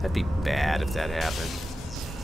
That'd be bad if that happened.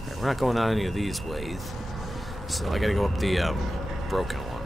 Right, we're not going on any of these ways. So I gotta go up the um, broken one.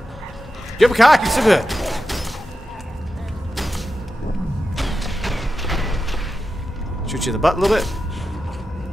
Give a cock, you good. Shoot you in the butt a little bit.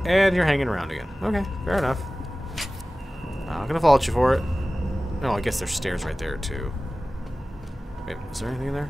And you're hanging around again. Okay, fair enough. I'm gonna fault you for it. No, I guess there's stairs right there too. Wait, is there anything in there?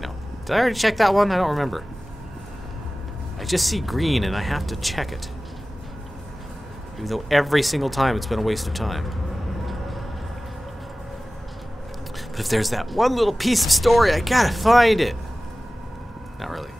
No. Did I already check that one? I don't remember. I just see green and I have to check it. Even though every single time it's been a waste of time. But if there's that one little piece of story, I gotta find it. Not really.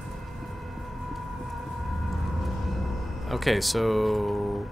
Okay, so...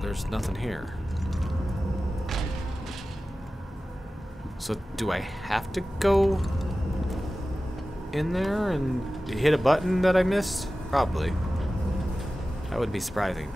There's nothing here. So do I have to go in there and hit a button that I missed? Probably. That would be surprising.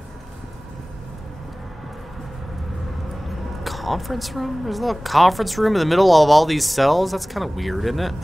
Conference room? There's a little conference room in the middle of all these cells? That's kind of weird, isn't it?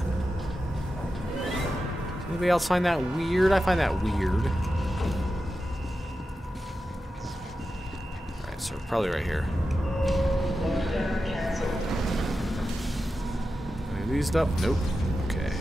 Does anybody else find that weird? I find that weird. Alright, so probably right here. Of these up? Nope. Okay.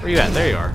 Where you at? There you are.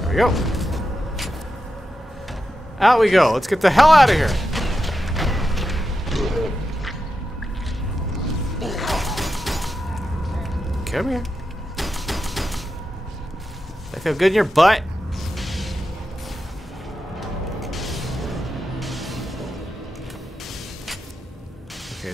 There we go. Out we go. Let's get the hell out of here. Come here. I feel good in your butt.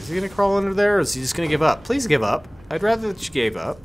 Is he gonna crawl under there or is he just gonna give up? Please give up. I'd rather that you gave up.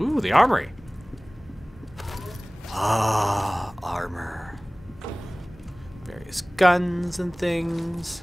Ooh, the armory. Ah, armor. Various guns and things.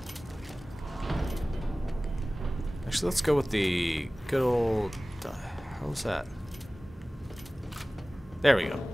Actually, let's go with the good old... Uh, how's that? There we go.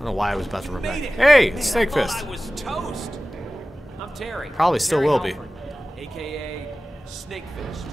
I don't know why I was about to run back. Hey, it's Snake Fist. I was toast. I'm Terry. Probably still Terry will be. AKA Snake Fist.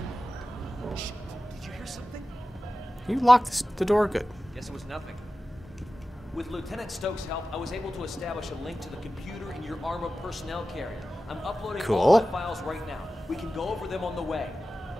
Shh, did you hear something? You locked the door good. Guess it was nothing. With Lieutenant Stokes' help, I was able to establish a link to the computer in your armored personnel carrier. I'm uploading Cool. all my files right now. We can go over them on the way.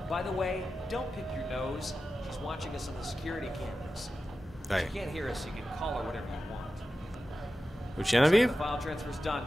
By the way, don't pick your nose. She's watching us on the security cameras. Hey, She can't hear us, you can call her whatever you want. With Genevieve? The file transfer's done.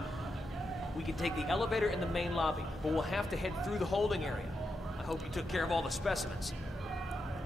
We can take the elevator in the main lobby, but we'll have to head through the holding area. I hope you took care of all the specimens.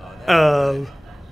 Oh, that- Um.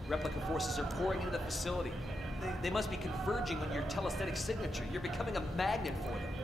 Replica forces are pouring into the facility. They, they must be converging on your telesthetic signature. You're becoming a magnet for them.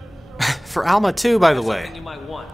For Alma too, by the way. Something you might want.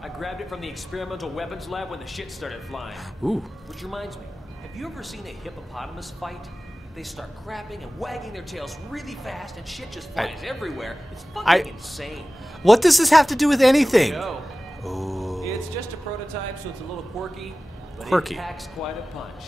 I grabbed it from the experimental weapons lab when the shit started flying. Ooh. Which reminds me, have you ever seen a hippopotamus fight? They start crapping and wagging their tails really fast, and shit just flies everywhere. It's fucking I- insane. What does this have to do with anything? No, Oh. it's just a prototype, so it's a little quirky, but Quirky. it packs quite a punch.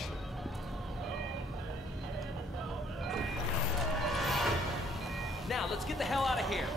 Now let's get the hell out of here.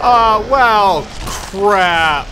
Oh, well, crap.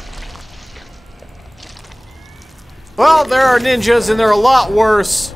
Well, there are ninjas and they're a lot worse.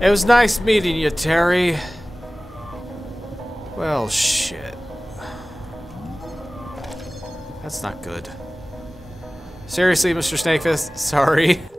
It was nice meeting you, Terry. Well, shit. That's not good. Seriously, Mr. Snakefist, sorry.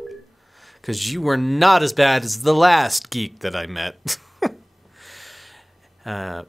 Because you were not as bad as the last geek that I met. uh,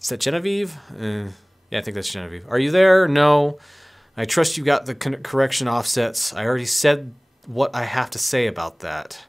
is that Genevieve? Uh, yeah, I think that's Genevieve. Are you there? No. I trust you got the correction offsets. I already said what I have to say about that.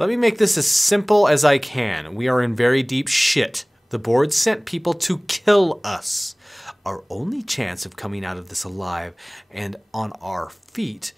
Let me make this as simple as I can. We are in very deep shit. The board sent people to kill us. Our only chance of coming out of this alive and on our feet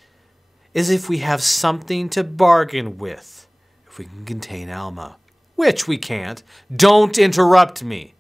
is if we have something to bargain with. If we can contain Alma. Which we can't. Don't interrupt me.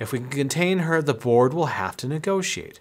If we can contain her, the board will have to negotiate.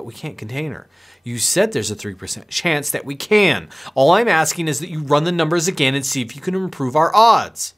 But we can't contain her. You said there's a 3% chance that we can. All I'm asking is that you run the numbers again and see if you can improve our odds.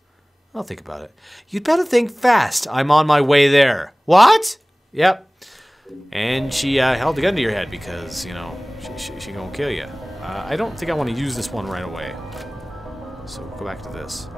I'll think about it. You'd better think fast. I'm on my way there. What? Yep. And she uh, held the gun to your head because, you know, she, she, she gonna kill you. Uh, I don't think I want to use this one right away. So we'll go back to this.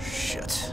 Shit.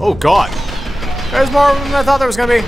Oh god! There's more than I thought there was gonna be!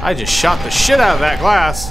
I just shot the shit out of that glass.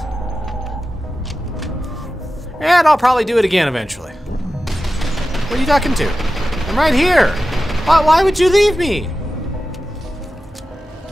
And I'll probably do it again eventually. What are you talking to? I'm right here! Why, why would you leave me?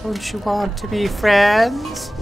Don't you want to be friends?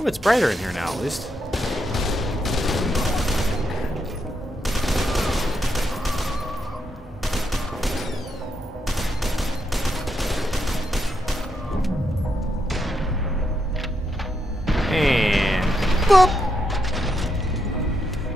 Ooh, it's brighter in here now, at least.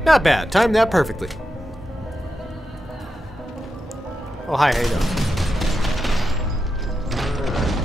Not bad. Timed that perfectly. Oh, hi, how you doing?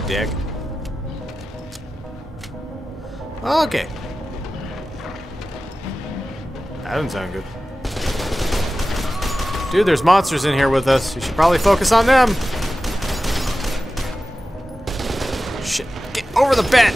Dick. Okay. That doesn't sound good. Dude, there's monsters in here with us. You should probably focus on them. Shit. Get over the bed!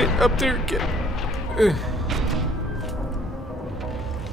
Get, up there, get... Ugh.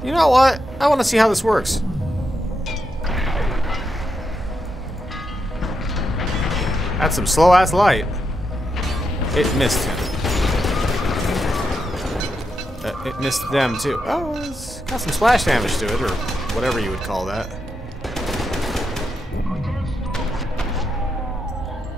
You know what? I want to see how this works. That's some slow-ass light. It missed him. Uh, it missed them, too. Oh, it's got some splash damage to it, or whatever you would call that.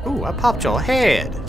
Ooh, I popped your head.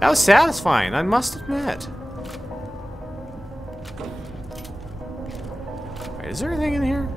That was satisfying, I must admit. Wait, is there anything in here?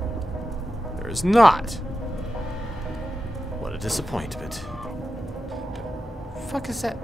There is not. What a disappointment. Fuck is that?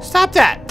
Stop that!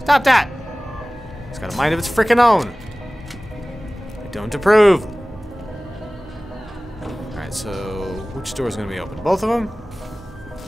Stop that! It's got a mind of its freaking own. I don't approve. Alright, so which door is going to be open? Both of them?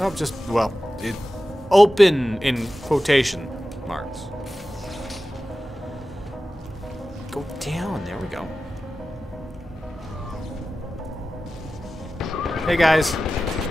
Nope, just, well, it, open in quotation marks. Go down, there we go. Hey guys.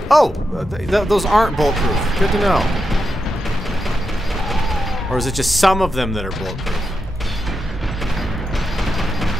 Oh, uh, th th those aren't bulletproof. Good to know. Or is it just some of them that are bulletproof?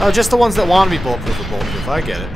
Oh, just the ones that want to be bulletproof are bulletproof. I get it.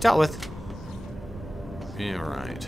Dealt with. Yeah, right.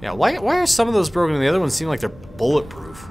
Yeah, why, why are some of those broken and the other ones seem like they're bulletproof?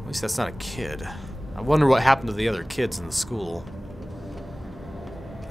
At least that's not a kid. I wonder what happened to the other kids in the school.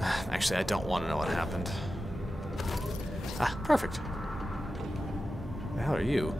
Actually, I don't want to know what happened. Ah, perfect. The hell are you?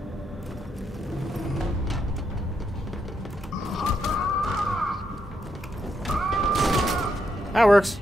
That works.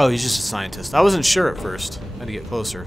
Oh, he's just a scientist. I wasn't sure at first. I had to get closer.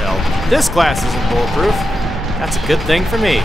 Well, this glass isn't bulletproof. That's a good thing for me.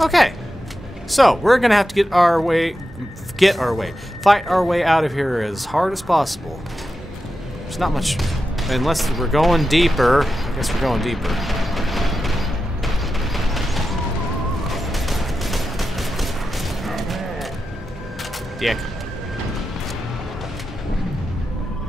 Okay. So, we're gonna have to get our way, get our way, fight our way out of here as hard as possible. There's not much, unless we're going deeper. I guess we're going deeper. Dick.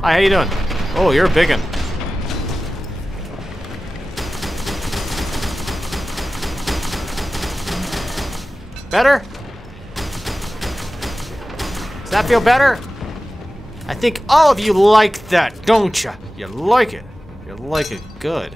Hi, how you doing? Oh, you're a big one. Better? Does that feel better? I think all of you like that, don't you? You like it. You like it good.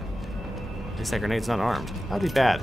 At least that grenade's not armed. That'd be bad.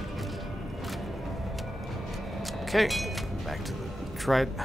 Okay, back to the tried.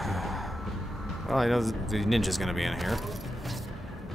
Well, I know the ninja's gonna be in here.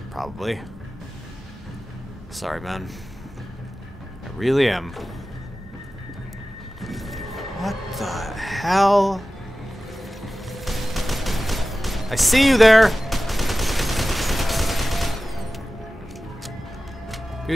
Probably. Sorry, man. I really am. What the hell? I see you there.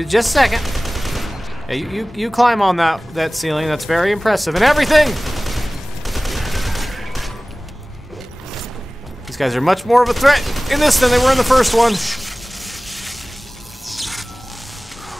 Just a second. Hey, you, you, you climb on that, that ceiling. That's very impressive. And everything! These guys are much more of a threat in this than they were in the first one.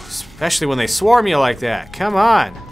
Especially when they swarm you like that. Come on. Can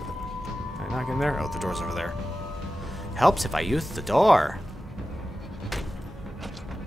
I knock in there? Oh, the door's over there. Helps if I use the door.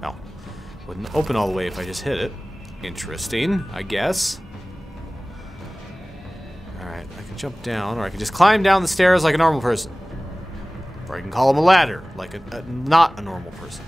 Oh. Wouldn't open all the way if I just hit it. Interesting, I guess. Alright, I can jump down, or I can just climb down the stairs like a normal person. Or I can call him a ladder, like a, a not a normal person.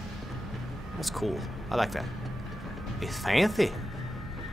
That's cool. I like that. It's fancy.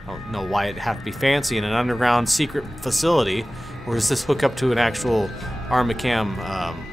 I don't know why it'd have to be fancy in an underground secret facility. Or does this hook up to an actual Armacham um,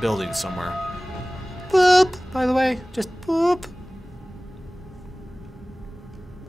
building somewhere? Boop, by the way. Just boop.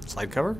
Slide cover?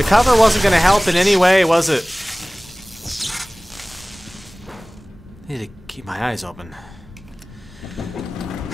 The cover wasn't going to help in any way, was it? I Need to keep my eyes open.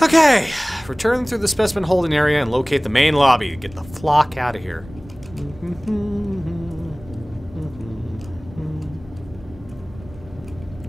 Okay, return through the specimen holding area and locate the main lobby to get the flock out of here.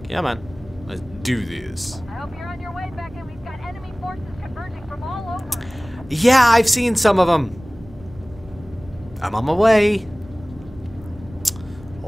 Yeah, man. Let's do this. I hope you're on your way, Beckett. We've got enemy forces converging from all over. Yeah, I've seen some of them. I'm on my way.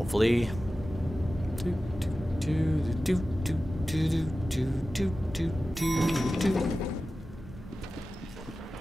Hopefully.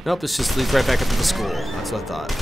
Nope, this just leads right back up to the school. That's what I thought.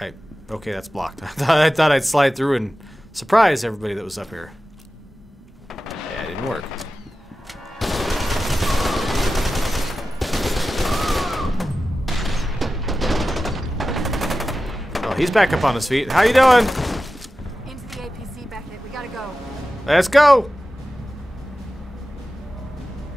I okay, that's blocked. I thought, I thought I'd slide through and surprise everybody that was up here. Yeah, it didn't work. Oh, he's back up on his feet. How you doing? Into the APC, Beckett. We gotta go. Let's go.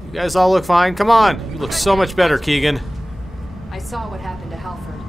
You guys all look fine. Come on. You look so much better, Keegan. I saw what happened to Halford.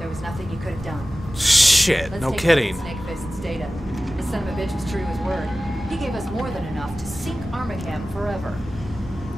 There was nothing you could have done. Shit, Let's no take kidding. Snake Fist's data. This son of a bitch was true to his word. He gave us more than enough to sink Armacham forever.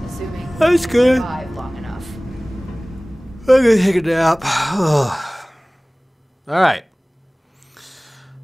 Assuming That's good. survive long enough. I'm gonna take a nap. Alright.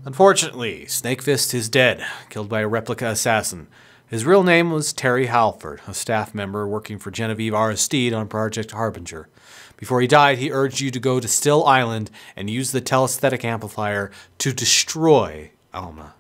Unfortunately, Snakefist is dead, killed by a replica assassin. His real name was Terry Halford, a staff member working for Genevieve Aristide on Project Harbinger. Before he died, he urged you to go to Still Island and use the telesthetic amplifier to destroy Alma.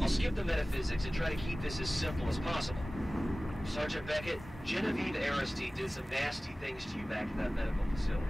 I'll skip the metaphysics and try to keep this as simple as possible. Sergeant Beckett, Genevieve Aristide did some nasty things to you back at that medical facility.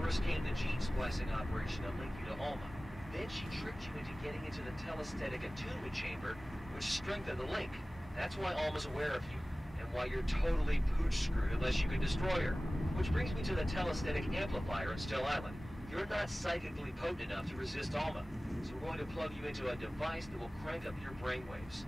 First came the gene splicing operation to link you to Alma. Then she tricked you into getting into the telesthetic attunement chamber, which strengthened the link. That's why Alma's aware of you, and why you're totally pooch screwed unless you can destroy her. Which brings me to the telesthetic amplifier in Still Island. You're not psychically potent enough to resist Alma, so we're going to plug you into a device that will crank up your brainwaves.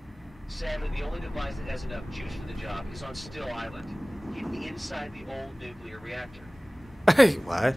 Sadly, the only device that has enough juice for the job is on Still Island, hidden inside the old nuclear reactor. Hey, what?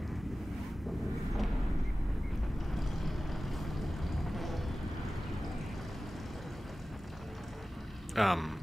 Um.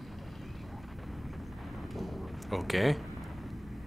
Okay.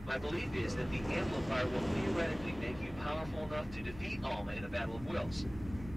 My belief is that the amplifier will theoretically make you powerful enough to defeat Alma in a battle of wills.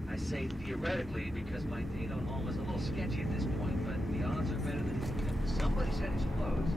I say theoretically because my data on Alma is a little sketchy at this point, but the odds are better than somebody said explodes.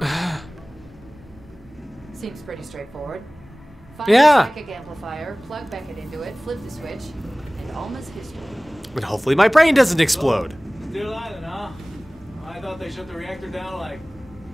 Seems pretty straightforward. Find Yeah. the psychic amplifier, plug Beckett into it, flip the switch, and Alma's history. But hopefully my brain doesn't explode. Still Island, huh? I thought they shut the reactor down like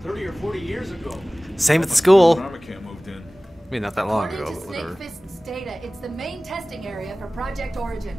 30 or 40 years ago. Same at the school. Armacham. I mean, not that long According ago, to but Snake whatever. Fist's data, it's the main testing area for Project Origin.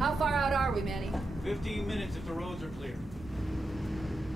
How far out are we, Manny? 15 minutes if the roads are clear.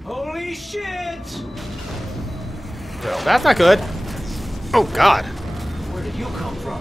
Holy shit! That's not good. Oh, God. Where did you come from?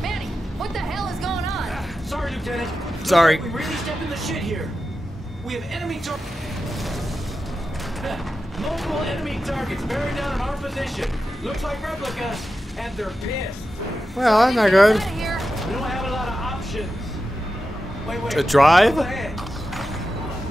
Manny, what the hell is going on? Sorry, Lieutenant. Sorry. like We really stepped in the shit here. We have enemy targets. Multiple enemy targets bearing down in our position. Looks like replicas, and they're pissed. Well, that's not good. us outta here. We don't have a lot of options. Wait, wait. To drive? Oh,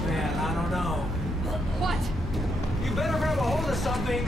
man, I don't know. What? You better grab a hold of something.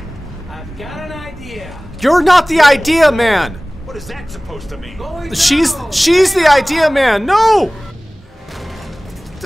I've got an idea. You're not the idea man. What is that supposed to mean? She's she's the idea man. No.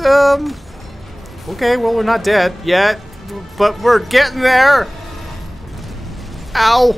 Um. Okay, well we're not dead yet, but we're getting there. Ow.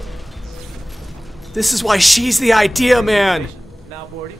This is why she's the idea man. Now boarding.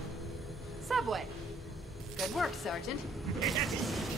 Subway. Good work, Sergeant.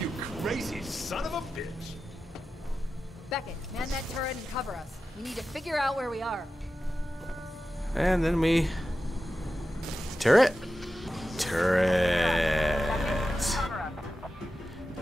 You crazy son of a bitch. Beckett, man that turret and cover us. We need to figure out where we are. And then we turret. Turret.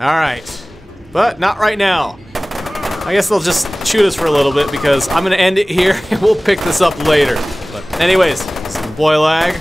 All right, but not right now. I guess they'll just shoot us for a little bit because I'm gonna end it here and we'll pick this up later. But anyways, some boy lag,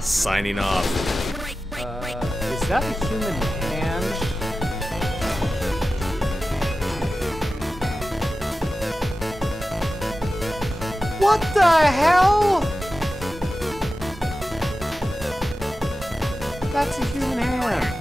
signing off. Uh, is that a human hand? What the hell? That's a human hand.